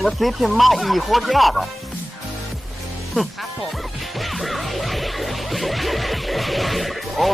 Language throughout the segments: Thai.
แล้วซิเทมมาอีโคตรยากอะครับผม โอ้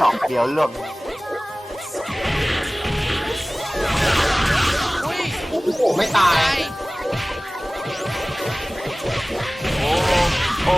ดอกเดียวเลือกอุ้ยโอ้โหไม่ตายตายโอ้ โอ้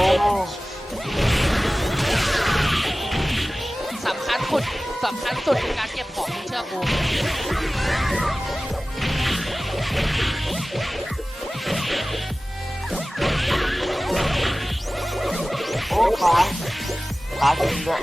สำคัญสุดคือการเก็บของเชื่อกูโอ้ขาขาจริงด้วย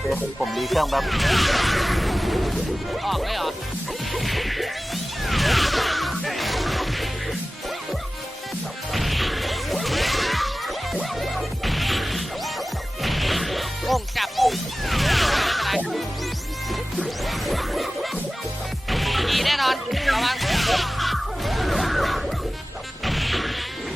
เดี๋ยวผมรีเครื่องแบบ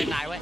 ไม่ตายเว้ย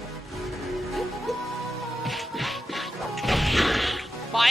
ปล่อย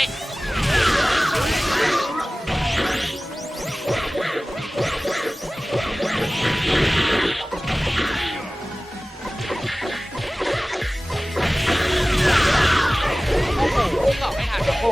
โอ้โหเกาะไม่ทันโอ้โห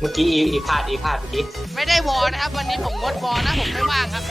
เมื่อกี้อีอีพลาดอีพลาดเมื่อกี้ไม่ได้วอลนะครับ วันนี้ผมงดวอลนะผมไม่ว่างครับ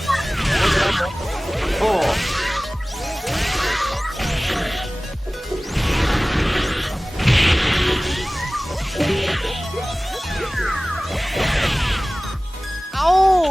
โอ้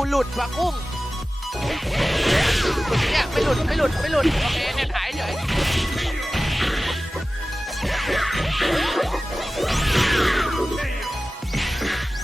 หลุดว่ะกุ้งเนี่ยไม่หลุดไม่หลุดไม่หลุดโอเคเนี่ยหายเฉย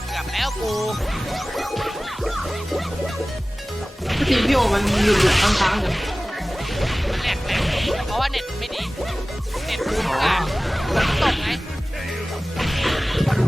เกือบแล้วกูทีพี่โอมันหยุดหยุดค้างค้างๆกันมันแหลกแหลกเพราะว่าเน็ตไม่ดี เน็ตกูอะมันตกไง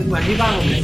เหมือนที่บ้านผมเลย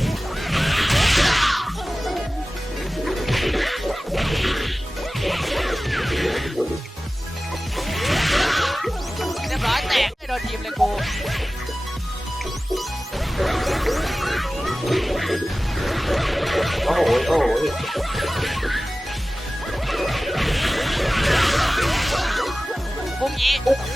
ต้องยี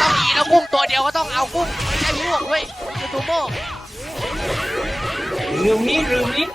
ต้องอีแล้วกุ้งตัวเดียวก็ต้องเอากุ้งไม่ใช่พี่หวกเว้ยคือตูโม่ลืมนี้ลืมนี้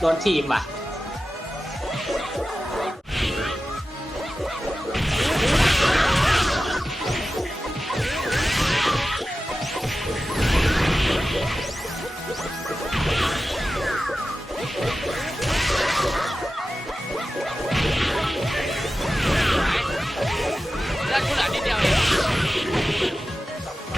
โดนทีมว่ะ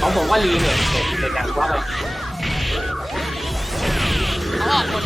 ของผมก็รีเนี่ยเด็ดเด็ดอย่างว่าไปเขาออกคน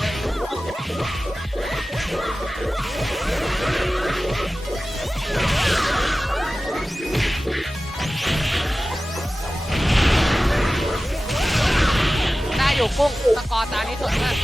ได้อยู่กุ้งสกอร์ตานี้สวยมาก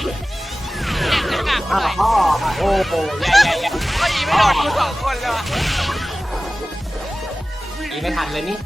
เน็ตจะกักหอ้าวน่อยพ่อโอ้โหใหญ่ใหญ่ใหญ่ก็ยีไม่โดนกูสองคนเลยวะอีไม่ทันเลยนี่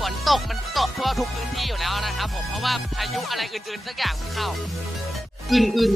ฝนตกมันตกทั่วทุกพื้นที่อยู่แล้วนะครับผมเพราะว่าพายุอะไรอื่นๆสักอย่างมันเข้า อื่น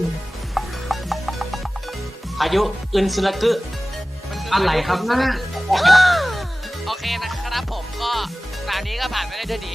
พายุอึนซึนากุมันคืๆอะไรครับหน้าโอเคนะครับผมก็ตอนนี้ก็ผ่านไปได้ด้วยดี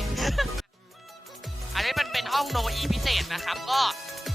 อันนี้มันเป็นห้องโนอีพิเศษนะครับ ก็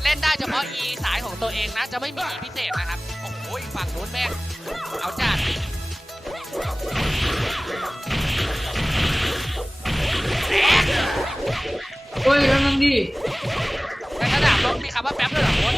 เล่นได้เฉพาะ E สายของตัวเองนะ จะไม่มี E พิเศษนะครับ โอ้โหฝั่งนู้นแม่งเอาจัด เฮ้ยแล้วนั่นดิในกระดาษรถมีคำว่าแป๊บด้วยเหรอโค้ด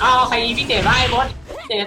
เอาใครอีพิเศษว่าไอ้บอสพิเศษ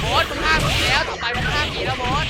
โค้ดมึงห้ามมีแล้วต่อไปมึงห้ามมีแล้วโค้ด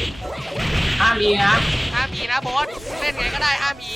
ห้ามมีนะห้ามมีนะโค้ดเล่นไงก็ได้ห้ามมี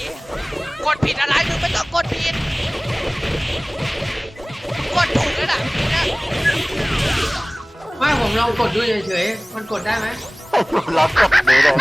กดผิดอะไรมึงไม่ต้องกดผิดกดถูกเลยนะเนี่ยไม่ผมลองกดดูเฉยๆมันกดได้ไหม รับกดเลยเลย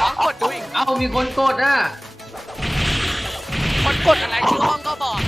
ลองกดดูอีกเอามีคนกดอะคนกดอะไรชื่อห้องก็บอก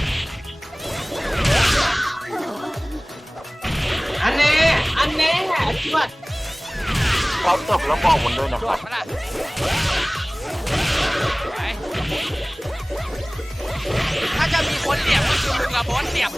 อันแน่อันแน่ชวดรับจบแล้วบอกผมด้วยนะตรควรัจบมาล่ะไปถ้าจะมีคนเหลี่ยมก็คือมึงละโบอสเหลี่ยม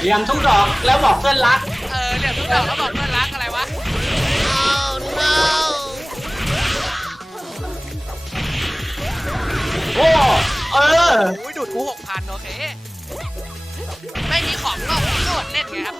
เหลี่ยมทุกดอกแล้วบอกเพื่อนรัก เออ เหลี่ยมทุกดอกแล้วบอกเพื่อนรักอะไรวะโอ้เออโอ้ยดูดกูหกพันโอเค ไม่มีของก็โดดเล่นไงครับ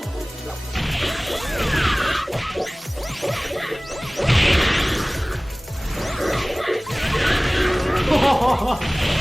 โอ้โห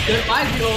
เกินไปพี่โอ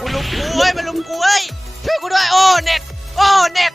กูลุมกูเว้ยมันลุมกูเว้ยช่วยกูด้วยโอ้เน็ตโอ้เน็ต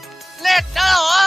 เน็ตเด้อเหรอ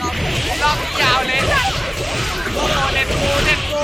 รอบรอบนี้ยาวเลยโอ้เน็ตกูเน็ตกู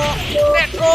เน็ตกู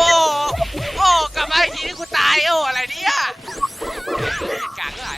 โอ้กลับมาอีกทีนี่กูตายโอ้อะไรเนี่ยเน็ตกลางก็ไหน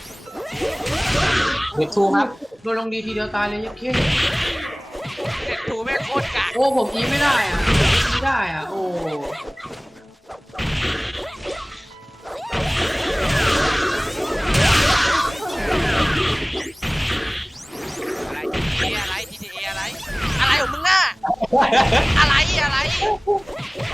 เด็กทูครับโดนลงดีทีเดียวตายเลยยับเข้เน็ตทูแม่งโคตรกลางโอ้ผมอีไม่ได้อะอีไม่ได้อะโอ้ อะไรอะไรอะไร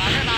อะไร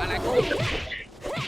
อะไรกู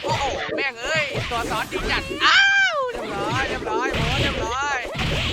โอ้โหแม่งเอ้ยตัวซอสดีจัดอ้าวเรียบร้อยเรียบร้อยโบสเรียบร้อย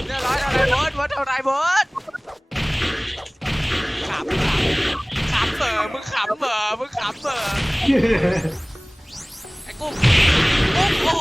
เรียบร้อยเท่าไรโบสโบสเท่าไรโบสขำขำเบอร์มึงขำเบอร์มึงขำเบอร์ไอ้กุ้งกุ้งโอ้โห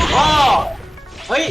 โอ้โหโอ้เฮ้ย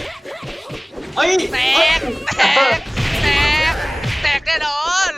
เฮ้ยแตกแตก แตก แตกแน่นอน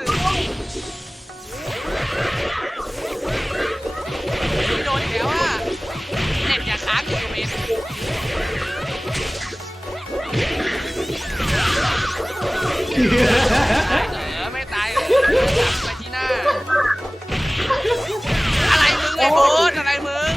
โดนอีกแล้วอะเน็ตอย่าค้างอยู่เมนเออไม่ตายเลยไปที่หน้า อะไรมึงไอ้โบสอะไรมึง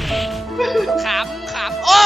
ขำขำโอ้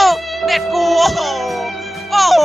เด็ดกู โอ้โหโอ้โห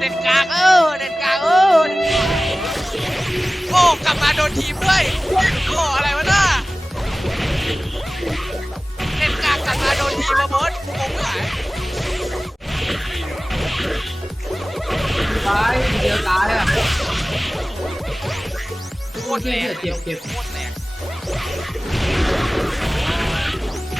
เด็ดกูโอ้เด็ดกลางเออเด็ดกลางเออเด็ดกลางโอ้กลับมาโดนทีมด้วยโอ้อะไรวะน่าเด็ดกลางกลับมาโดนทีมมาบดกูงงไม่หายตายทีเดียวตายอะโคตรแรงเจ็บเจ็บโคตรแรง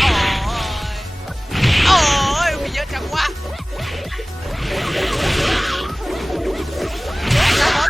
โอ้ยโอ้ยมีเยอะจังวะ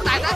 ตายแล้ว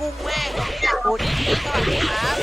กุ้งแม่งโอ้ยนี่สวัสดีครับ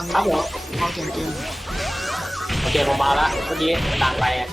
างครับผมเอาเก่งจริงโอเคผมมาแล้วเมื่อกี้ดังไปอะ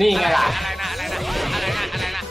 นี่ไงล่ะอะไรนะอะไรนะอะไรนะอะไรนะ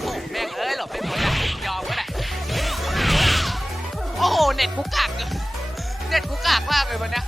โอ้แม่งเอ้ยหลบไม่พ้นอะยอมก็ได้โอ้โหเน็ตกูกากเกินเน็ตกูกากมากเลยวันเนี้ย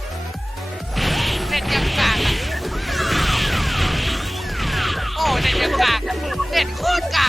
เน็ตยังกากอะ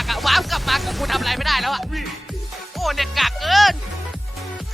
อะว้าวกลับมา กูทำอะไรไม่ได้แล้วอะ โอ้เน็ตกากเกิน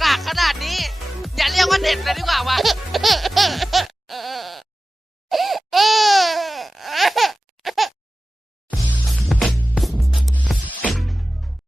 กากขนาดนี้ อย่าเรียกว่าเน็ตเลยดีกว่าวะ